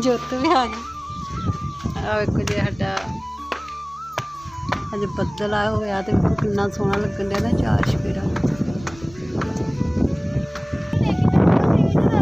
ਜੋਤ ਵੀ ਆ ਗਿਆ ਆ ਵੇਖੋ ਜੀ ਸਾਡਾ ਅਜੇ ਬੱਦਲ ਆਇਆ ਹੋਇਆ ਤੇ ਕਿੰਨਾ ਸੋਹਣਾ ਲੱਗਣ ਡਿਆ ਨਾ ਚਾਰ ਸ਼ਪੇਰਾ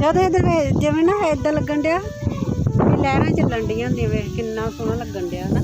ਜਦ ਇਧਰ ਜਿਵੇਂ ਨਾ ਇਦਾਂ ਲੱਗਣ ਡਿਆ ਵੀ ਲਹਿਰਾਂ ਚੱਲਣ ਡੀਆਂ ਹੁੰਦੀਆਂ ਵੇਖ ਕਿੰਨਾ ਸੋਹਣਾ ਲੱਗਣ ਡਿਆ ਨਾ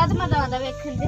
ਬਾਅਦ ਮਜ਼ਾ ਆਉਂਦਾ ਵੇਖਣ ਦੇ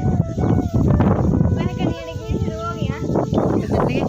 ਮੈਂ ਕੰਨੀਆਂ ਲੱਗੀਆਂ ਸ਼ੁਰੂ ਹੋ ਗਈਆਂ ਤੇ ਚੱਲੀਏ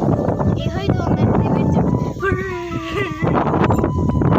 ਇਹੋ ਹੀ 2 ਮਿੰਟ ਦੇ ਵਿੱਚ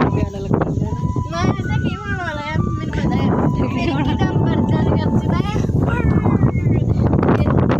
ਪਿਆਰਾ ਲੱਗਣ ਡਿਆ ਨਾ ਮੈਂ ਦੱਸਾਂ ਕੀ ਹੋਣ ਵਾਲਾ ਹੈ ਮੈਨੂੰ ਪਤਾ ਹੈ ਮੇਰੇ ਕੀ ਕੰਮ ਕਰਦਾ ਕਰ ਚੁੱਕਾ ਹੈ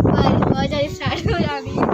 ਬਾਰਿਸ਼ ਬਹੁਤ ਜ਼ਿਆਦਾ ਸਟਾਰਟ ਹੋ ਜਾਣੀ ਹੈ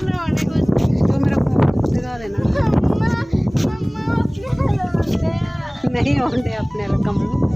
ਬਣਾਉਣੇ ਕੁਝ ਤੂੰ ਮੇਰਾ ਫੋਨ ਦਿਖਾ ਦੇਣਾ ਮੰਮਾ ਮੰਮਾ ਆਪਣੇ ਲਾਉਂਦੇ ਆ ਨਹੀਂ ਆਉਂਦੇ ਆਪਣੇ ਵਾਲਾ ਕੰਮ ਨੂੰ।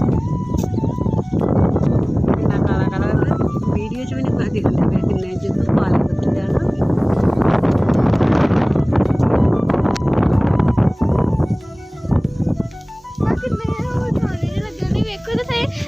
ਕਿੰਨਾ ਕਾਲਾ ਕਾਲਾ ਵੀਡੀਓ 'ਚ ਵੀ ਨਹੀਂ ਪਤਾ ਦਿਖਦੇ ਪਏ ਕਿੰਨੇ ਜਿੱਦ ਕਾਲੇ ਬੱਦਲ ਆ ਨਾ।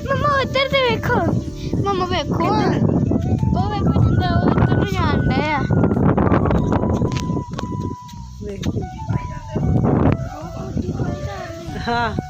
ਮੰਮਾ ਉੱਧਰ ਤੇ ਵੇਖੋ। ਮੰਮਾ ਵੇਖੋ। ਉਹ ਵੇਖੋ ਜਿੰਦਾ ਉਹ ਉੱਧਰ ਨੂੰ ਡਿਆ ਆ। ਵੇਖ। ਹਾਂ।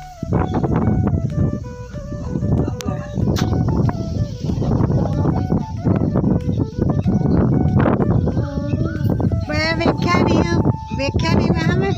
ਵੇਖਿਆ ਨਹੀਂ ਮੈਂ ਮੈਂ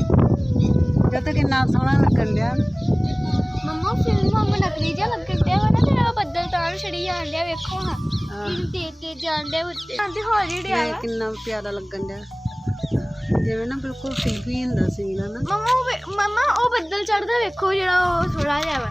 ਜਦ ਕਿੰਨਾ ਸੋਹਣਾ ਲੱਗਣ ਡਿਆ। ਮੰਮਾ ਫਿਲਮ ਮੰਮਾ ਨਕਲੀ ਜਿਹਾ ਲੱਗਣ ਡਿਆ ਵਾ ਨਾ ਤੇਰਾ ਬੱਦਲ ਤਾਂ ਛੜੀ ਜਾਣ ਡਿਆ ਵੇਖੋ ਹਾਂ। ਆਹ, ਇਹਨੂੰ ਦੇਖ ਕੇ ਜਾਣ ਡਿਆ ਉੱਤੇ ਆਂਦੇ ਹੌਲੀ ਡਿਆ ਵਾ। ਕਿੰਨਾ ਪਿਆਰਾ ਲੱਗਣ ਡਿਆ। ਜਿਵੇਂ ਨਾ ਬਿਲਕੁਲ ਟੀਵੀ ਹੁੰਦਾ ਸੀ ਨਾ। ਮਮਾ ਮਮਾ ਉਹ ਬੱਦਲ ਚੜਦਾ ਵੇਖੋ ਜਿਹੜਾ ਉਹ ਥੋੜਾ ਜਿਹਾ ਵਾ।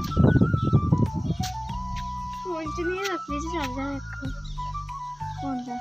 ਫੋਨ ਚ ਨਹੀਂ ਨਕਲੀ ਚ ਚੜਦਾ ਵੇਖੋ। ਫੋਨ ਦਾ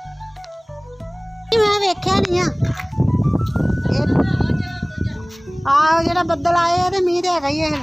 ਮੈਂ ਵੇਖਿਆ ਨਹੀਂ ਆ। ਆ ਜਿਹੜਾ ਬੱਦਲ ਆਏ ਆ ਤੇ ਮੀਂਹ ਤੇ ਹੈਗਾ ਹੀ ਇਹ।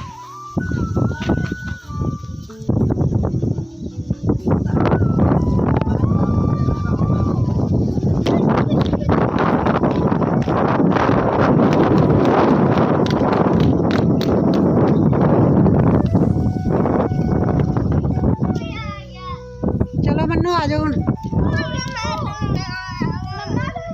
ਚਲੋ ਮੰਨੂ ਆ ਜਾਓ ਹੁਣ।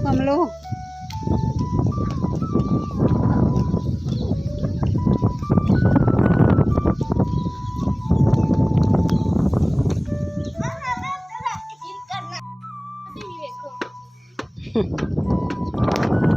ਕਮਲੂ ਕਮਲੂ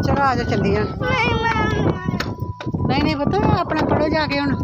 ਚਲੋ ਆ ਜਾ ਚੱਲੀਏ ਹੁਣ ਨਹੀਂ ਨਹੀਂ ਪਤਾ ਆਪਣਾ ਪੜੋ ਜਾ ਕੇ ਹੁਣ।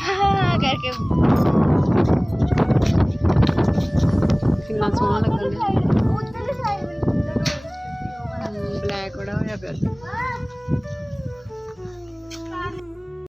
ਹਾਂ ਕਰਕੇ ਕਿੰਨਾ ਸੋਹਣਾ ਲੱਗਣ ਡਿਆ। ਬਲੈਕ ਬੜਾ ਹੋਇਆ ਪਿਆ ਸੀ।